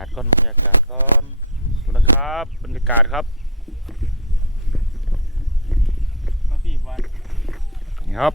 าศก่อนบรรยากาศก่อนขอบคุณนะครับบรรยากาศครับมาพี่วันนี่ครับ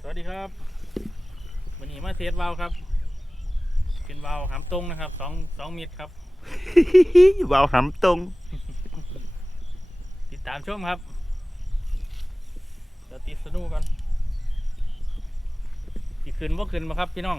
สวัสดีครับวันนี้มาเทสวาล์วครับเป็นวาล์วหามตรงนะครับสองสองเมตรครับวาวหำตรง ติดตามชมครับเดี๋ยวติดสนุกกัน ที่ขึ้นว่าขึ้นมาครับพี่น้อง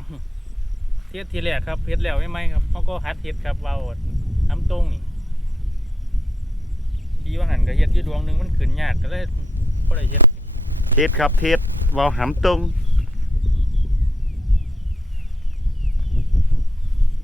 เทสทีแรกครับเทสแล้วไม่ไหมครับเขาก็ฮัดเทสครับวาวหามตรงนี่ที่ว่าหันกับเฮ็ดที่ดวงหนึ่งมันขึ้นยากก็เลยก็เลยเฮ็ดเทสครับเทสวาวหำตรง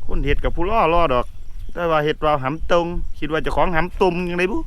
คนเห็ดกับผู้ล่อล่อดอก แต่ว่าเห็ดวาวหำตรงคิดว่าจะของหำตุ่มยังไงบุ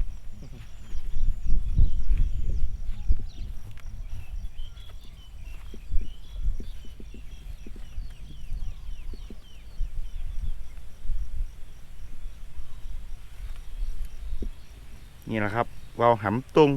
นี่แหละครับวาวหำตรง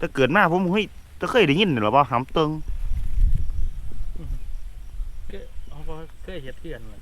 ถ้าเกิดมาผมเฮ้ยจะเคยได้ยินหรอว่าหำตรงก็เขาก็เคยเฮ็ดเพื่อนเลย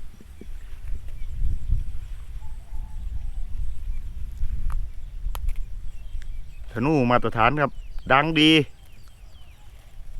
ธนูมาตรฐานครับ ดังดี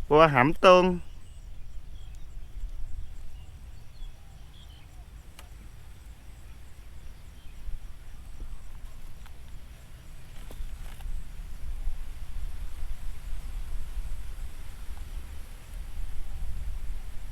เพราะว่าหำตรง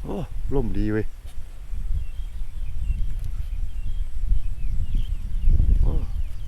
โอ้ ล่มดีเว้ยโอ้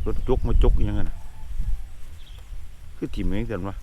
รถจกมาจกอยังไงนะคือถิ่มเองกันวะ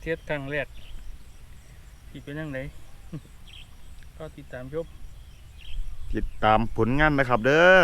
เทสครั้งแรกที่เป็นยังไงก็ติดตามชมติดตามผลงานนะครับ เด้อ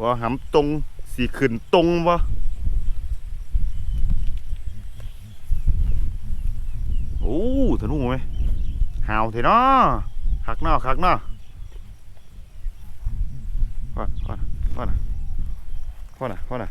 ว่าหำตรงสีขึ้นตรงวะ โอ้ธนูไหมหาวเถอะเนาะคักเนาะคักเนาะพ่อพ่อพ่อนะพ่อนะพ่อนะ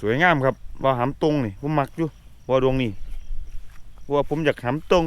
สวยงามครับว่าหำตรงนี่ผมมักอยู่ว่าดวงนี่ ว่าผมอยากหำตรง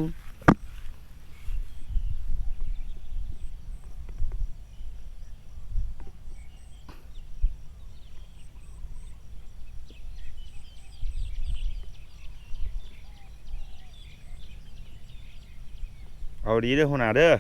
เอาดีเด้อหัวหน้าเด้อ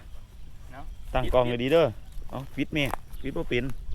เนาะตั้งกล้องให้ดีเด้อเอาปิดแม่ปิดบ่เป็นเ